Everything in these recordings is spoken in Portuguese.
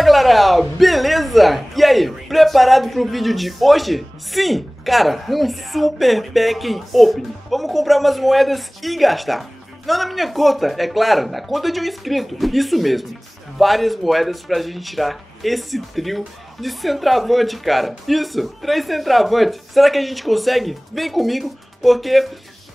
Fala galera, beleza? E aí, preparado para o vídeo de hoje? Sim, cara, um super pack opening. Vamos comprar umas moedas e gastar. Não na minha conta, é claro, na conta de um inscrito. Isso mesmo, várias moedas pra gente tirar esse trio de centroavante, cara. Isso, três centroavantes. Será que a gente consegue? Vem comigo, porque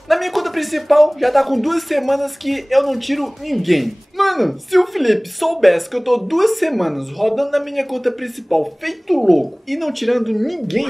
na minha conta principal, já tá com duas semanas que eu não tiro ninguém. Mano, se o Felipe soubesse que eu tô duas semanas rodando na minha conta principal, feito louco, e não tirando ninguém,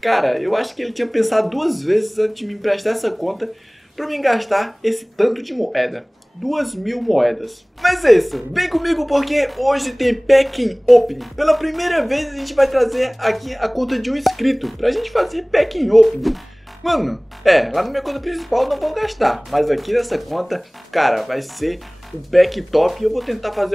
cara, eu acho que ele tinha pensado duas vezes antes de me emprestar essa conta para me gastar esse tanto de moeda. Duas mil moedas. Mas é isso, vem comigo porque hoje tem Packing Opening. Pela primeira vez a gente vai trazer aqui a conta de um inscrito pra gente fazer Packing Opening. Mano, é, lá na minha conta principal eu não vou gastar, mas aqui nessa conta, cara, vai ser um pack top e eu vou tentar fazer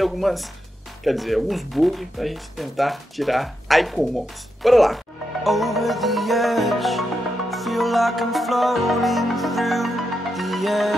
algumas, quer dizer, alguns bugs pra gente tentar tirar Icon Mods. Bora lá! Over the edge, feel like I'm floating through the air.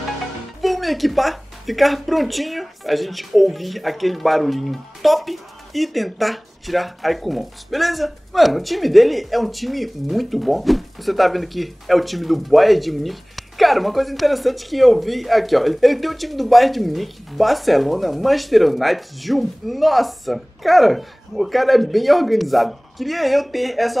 Vou me equipar, ficar prontinho, a gente ouvir aquele barulhinho top e tentar tirar Aikumonks, beleza? Mano, o time dele é um time muito bom. Você tá vendo que é o time do Bayern de Munique. Cara, uma coisa interessante que eu vi aqui, ó. Ele tem o time do Bayern de Munique, Barcelona, Manchester United, Jum. Nossa, cara, o cara é bem organizado. Queria eu ter essa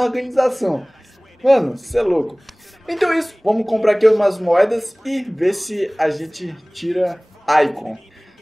organização. Mano, você é louco. Então é isso, vamos comprar aqui umas moedas e ver se a gente tira Icon.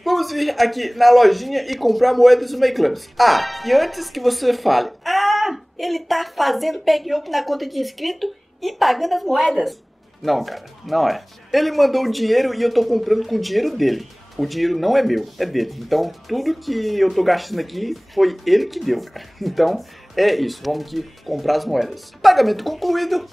Vamos vir aqui na lojinha e comprar moedas do Clubs. Ah, e antes que você fale... Ah, ele tá fazendo peg na conta de inscrito e pagando as moedas. Não, cara, não é. Ele mandou o dinheiro e eu tô comprando com o dinheiro dele. O dinheiro não é meu, é dele. Então, tudo que eu tô gastando aqui foi ele que deu, cara. Então, é isso, vamos aqui comprar as moedas. Pagamento concluído,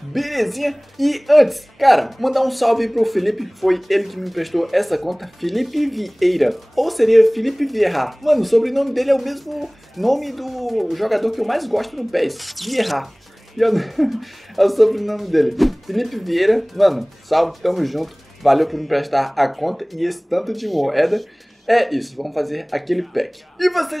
belezinha. E antes, cara, mandar um salve pro Felipe, foi ele que me emprestou essa conta, Felipe Vieira. Ou seria Felipe Vieira. Mano, o sobrenome dele é o mesmo nome do jogador que eu mais gosto no PES, Vieira. é o sobrenome dele. Felipe Vieira, mano, salve, tamo junto. Valeu por me emprestar a conta e esse tanto de moeda. É isso, vamos fazer aquele pack. E você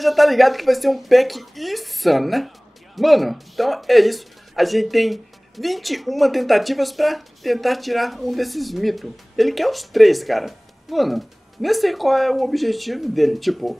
já tá ligado que vai ser um pack insano, né? Mano, então é isso. A gente tem 21 tentativas para tentar tirar um desses mitos. Ele quer os três, cara. Mano, nem sei qual é o objetivo dele. Tipo,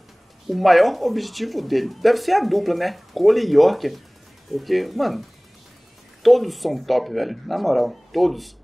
o maior objetivo dele deve ser a dupla, né? Cole e York. Porque, mano, todos são top, velho. Na moral, todos.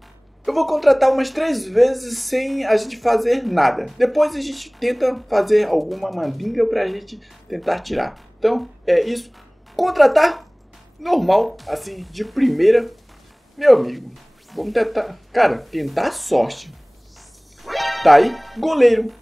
Eu vou contratar umas três vezes sem a gente fazer nada. Depois a gente tenta fazer alguma mandinga pra gente tentar tirar. Então, é isso. Contratar normal, assim, de primeira. Meu amigo, vamos tentar. Cara, tentar a sorte. Tá aí, goleiro.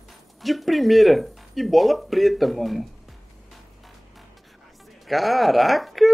De primeira. E bola preta, mano. Caraca!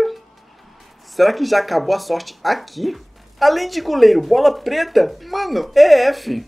Será que já acabou a sorte aqui? Além de goleiro, bola preta, mano, é F.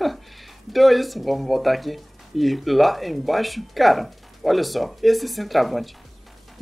então é isso, vamos voltar aqui. E lá embaixo, cara, olha só, esse centroavante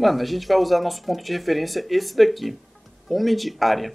Mano, a gente vai usar nosso ponto de referência esse daqui. Homem de área.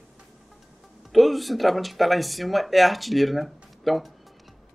Todos os centroavantes que tá lá em cima é artilheiro, né? Então,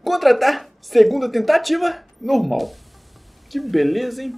contratar, segunda tentativa, normal. Que beleza, hein?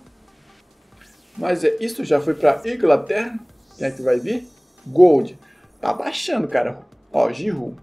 Mas é isso, já foi pra Inglaterra. Quem é que vai vir? Gold. Tá baixando, cara. Ó, Giroud.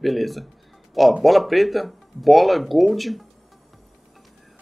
Beleza. Ó, bola preta, bola gold.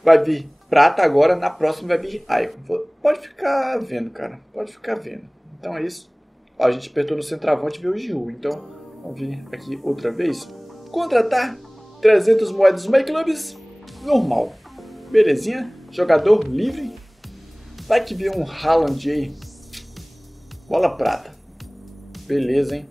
Vai vir prata agora, na próxima vai vir Icon. Pode ficar vendo, cara. Pode ficar vendo. Então é isso. Ó, a gente apertou no centroavante e viu o Giroud. Então, vamos vir aqui outra vez. Contratar 300 moedas My Clubs. Normal. Belezinha. Jogador livre. Vai que vir um Haaland aí. Bola prata. Beleza, hein?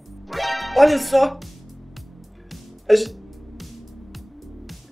Olha só. A gente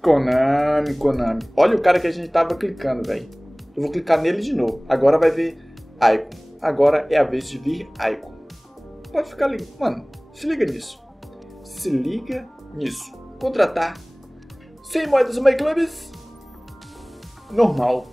Konami, Konami. Olha o cara que a gente tava clicando, velho. Eu vou clicar nele de novo. Agora vai ver Icon. Agora é a vez de vir Icon. Pode ficar ligado. Mano, se liga nisso. Se liga nisso. Contratar 100 moedas do MyClubs. Normal.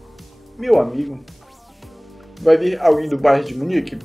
Meu amigo. Vai vir alguém do bairro de Munique?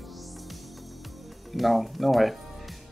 Não, não é.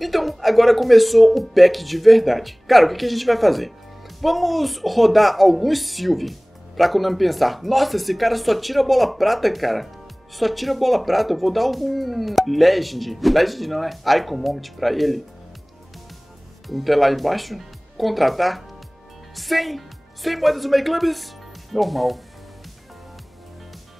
Então, agora começou o pack de verdade. Cara, o que a gente vai fazer? Vamos rodar alguns Sylvie Pra Konami pensar, nossa, esse cara só tira bola prata, cara. Só tira bola prata. Eu vou dar algum Legend. Legend não, é Icon Moment pra ele. Vamos ter lá embaixo. Contratar. 100. 100 moedas do Clubs. Normal.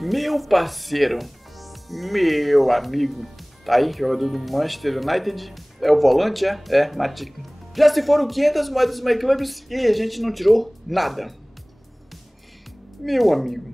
Meu parceiro. Meu amigo. Tá aí, jogador do Manchester United. É o volante, é? É, Matic. Já se foram 500 moedas do My Clubs e a gente não tirou nada. Meu amigo.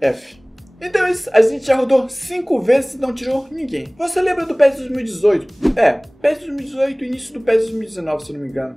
F. Então isso, a gente já rodou 5 vezes e não tirou ninguém. Você lembra do PES 2018? É, PES 2018 início do PES 2019, se não me engano.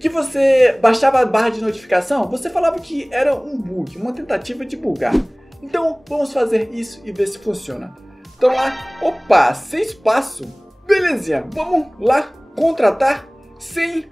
Que você baixava a barra de notificação, você falava que era um bug, uma tentativa de bugar. Então vamos fazer isso e ver se funciona. Então lá, opa, sem espaço. Belezinha, vamos lá contratar sem...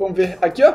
Vamos ver aqui, ó.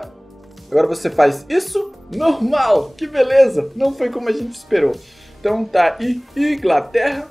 Agora você faz isso normal. Que beleza, não foi como a gente esperou. Então tá aí, Inglaterra.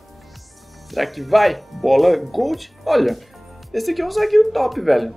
Será que vai? Bola Gold. Olha, esse aqui é um zagueiro top, velho.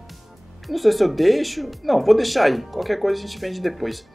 Não sei se eu deixo. Não, vou deixar aí. Qualquer coisa a gente vende depois.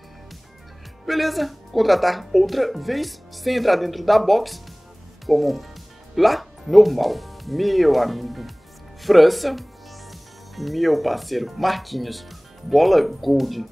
Beleza, contratar outra vez, sem entrar dentro da box. Vamos lá, normal. Meu amigo. França. Meu parceiro, Marquinhos. Bola Gold.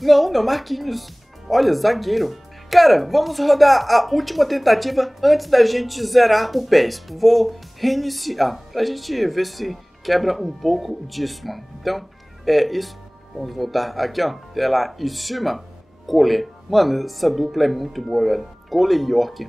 Não, não, Marquinhos. Olha, zagueiro. Cara, vamos rodar a última tentativa antes da gente zerar o PES. Vou reiniciar, pra gente ver se quebra um pouco disso, mano. Então, é isso. Vamos voltar aqui, ó. Lá em cima. Cole. Mano, essa dupla é muito boa, velho. Cole e York.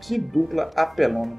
Que dupla apelona.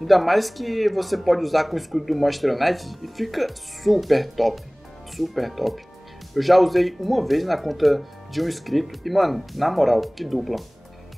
Ainda mais que você pode usar com o escudo do Monster United e fica super top. Super top. Eu já usei uma vez na conta de um inscrito e, mano, na moral, que dupla.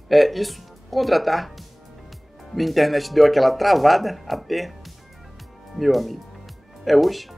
É isso, contratar. Minha internet deu aquela travada até, meu amigo. É hoje?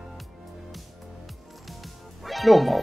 Normal.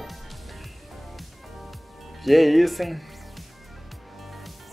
Que é isso, hein?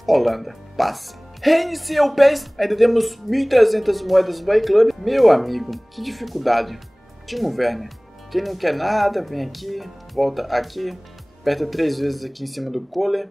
Holanda, passe. Reiniciei o PES, ainda temos 1.300 moedas do Club. Meu amigo, que dificuldade. Timo Werner. Quem não quer nada, vem aqui, volta aqui, aperta três vezes aqui em cima do Kohler,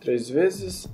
três vezes,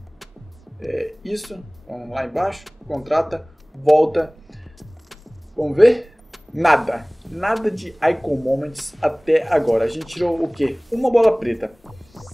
é isso, vamos lá embaixo, contrata, volta, vamos ver? Nada, nada de Icon Moments até agora, a gente tirou o que? Uma bola preta,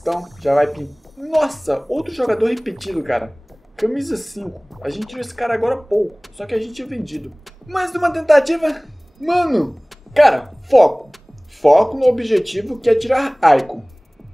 então já vai pintar, nossa, outro jogador repetido, cara, camisa 5, a gente tirou esse cara agora há pouco, só que a gente tinha vendido, mais uma tentativa, mano, cara, foco, foco no objetivo que é tirar Icon,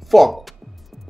Foco.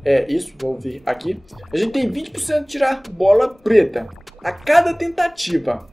É isso, vou vir aqui. A gente tem 20% de tirar bola preta a cada tentativa.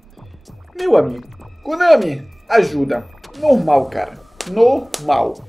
Meu amigo, Konami, ajuda. Normal, cara. Normal.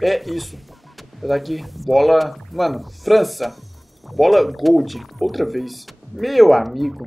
É isso. Dar aqui, bola... Mano, França. Bola Gold. Outra vez. Meu amigo.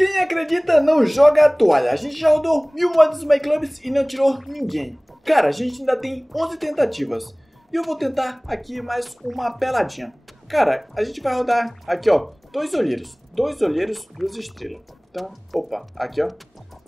Quem acredita não joga a toalha. A gente já rodou mil moedas no My Clubs e não tirou ninguém. Cara, a gente ainda tem 11 tentativas. E eu vou tentar aqui mais uma peladinha. Cara, a gente vai rodar aqui, ó, dois olheiros. Dois olheiros, duas estrelas. Então, opa, aqui, ó.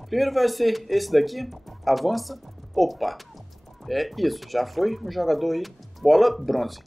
Primeiro vai ser esse daqui. Avança. Opa. É isso, já foi um jogador aí. Bola bronze.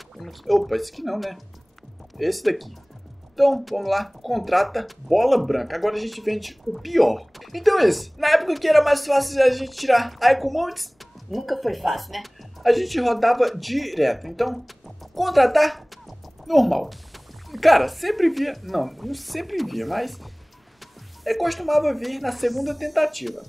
Opa, esse aqui não, né? Esse daqui. Então, vamos lá, contrata bola branca. Agora a gente vende o pior. Então é isso. Na época que era mais fácil a gente tirar Icon Montes. Nunca foi fácil, né? a gente rodava direto. Então, contratar, normal. Cara, sempre via, não, não sempre via, mas é, costumava vir na segunda tentativa.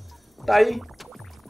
Tá aí,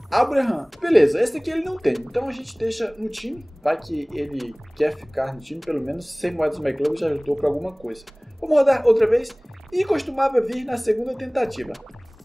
Abraham. Beleza, esse aqui ele não tem, então a gente deixa no time. Vai que ele quer ficar no time, pelo menos 100 moedas do McClub já ajudou para alguma coisa. Vamos rodar outra vez. E costumava vir na segunda tentativa.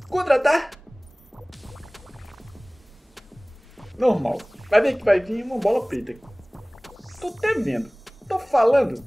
Contratar. Normal. Vai ver que vai vir uma bola preta. Tô até vendo. Tô falando.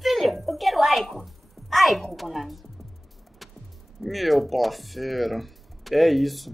Filho, eu quero Aiko. Aiko, Konami. Meu parceiro. É isso.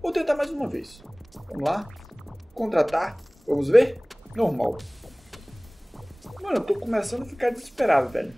Vou tentar mais uma vez. Vamos lá. Contratar. Vamos ver? Normal. Mano, eu tô começando a ficar desesperado, velho.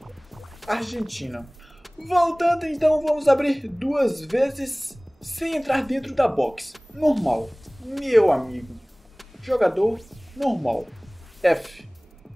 Argentina. Voltando então, vamos abrir duas vezes sem entrar dentro da box. Normal. Meu amigo. Jogador normal. F.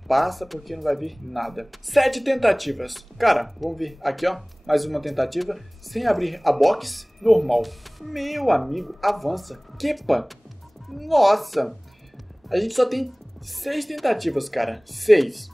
passa porque não vai vir nada. Sete tentativas. Cara, vamos ver aqui, ó. Mais uma tentativa. Sem abrir a box. Normal. Meu amigo, avança. Kepa. Nossa. A gente só tem seis tentativas, cara. Seis.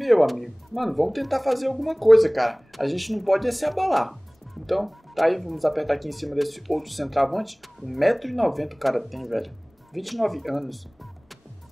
Meu amigo. Mano, vamos tentar fazer alguma coisa, cara. A gente não pode é se abalar. Então, tá aí. Vamos apertar aqui em cima desse outro centroavante. 1,90m o cara tem, velho. 29 anos.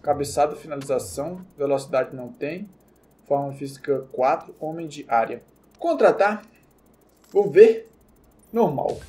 Cabeçada, finalização, velocidade não tem. Forma física 4, homem de área. Contratar. Vou ver. Normal.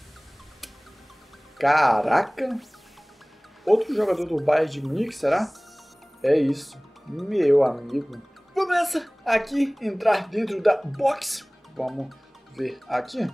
Caraca. Outro jogador do Bayern de Munique, será? É isso. Meu amigo. Começa aqui entrar dentro da box. Vamos ver aqui.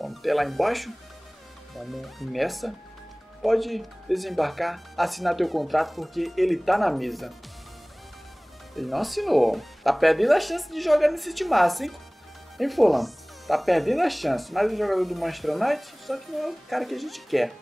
Vamos ter lá embaixo. Vamos nessa pode desembarcar, assinar teu contrato porque ele tá na mesa. Ele não assinou. Tá perdendo a chance de jogar nesse timaço, hein? Hein, Fulano? Tá perdendo a chance. Mais um jogador do Manchester United, só que não é o cara que a gente quer.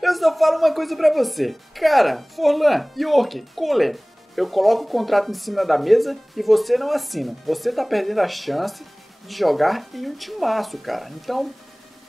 Eu só falo uma coisa pra você. Cara, Forlan, York, Kohler, eu coloco o contrato em cima da mesa e você não assina. Você tá perdendo a chance de jogar em um timaço, cara. Então,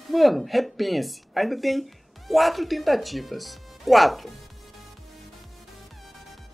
mano, repense. Ainda tem quatro tentativas. Quatro.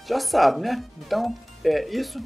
Já sabe, né? Então, é isso.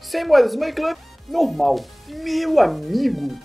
Sem moedas Money Club, normal. Meu amigo.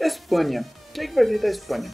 Espanha. O que, é que vai vir da Espanha?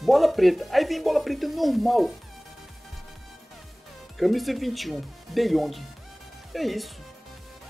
Bola preta. Aí vem bola preta normal. Camisa 21. De Jong. É isso.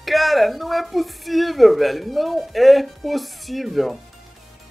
Cara, não é possível, velho. Não é possível.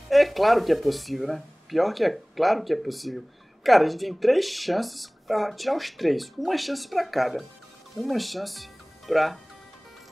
É claro que é possível, né? Pior que é claro que é possível. Cara, a gente tem três chances para tirar os três. Uma chance para cada. Uma chance para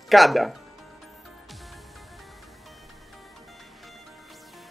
cada.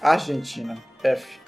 Argentina, F.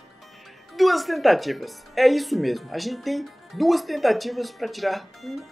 Duas tentativas. É isso mesmo. A gente tem duas tentativas para tirar um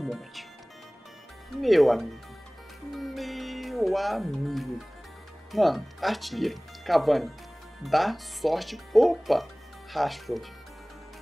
Moment. Meu amigo. Meu amigo. Mano, artilheiro. Cavani dá sorte. Opa! Rashford.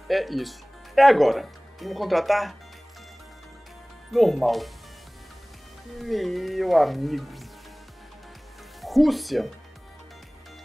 É isso. É agora. Vamos contratar? Normal. Meu amigo. Rússia.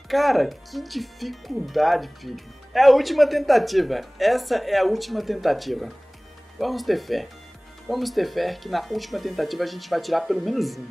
Cara, que dificuldade, filho. É a última tentativa. Essa é a última tentativa. Vamos ter fé. Vamos ter fé que na última tentativa a gente vai tirar pelo menos um.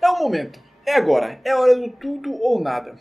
É o momento. É agora. É hora do tudo ou nada.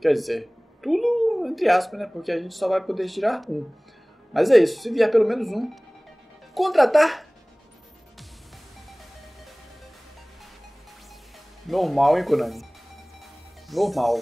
Quer dizer, tudo entre aspas, né? Porque a gente só vai poder tirar um. Mas é isso, se vier pelo menos um. Contratar. Normal, hein, Konami? Normal.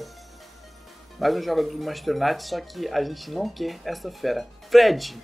Mais um jogador do Manchester United, só que a gente não quer essa fera. Fred.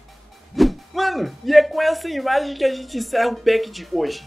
Mano, e é com essa imagem que a gente encerra o pack de hoje.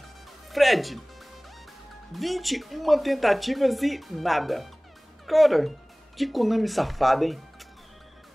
Fred. 21 tentativas e nada. Cara, que Konami safada, hein?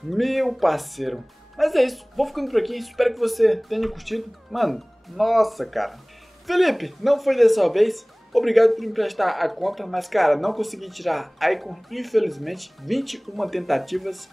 Meu parceiro. Mas é isso, vou ficando por aqui, espero que você tenha curtido. Mano, nossa, cara. Felipe, não foi dessa vez. Obrigado por emprestar a conta, mas cara, não consegui tirar Icon, infelizmente, 21 tentativas.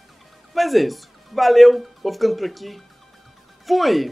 Mas é isso, valeu, vou ficando por aqui. Fui!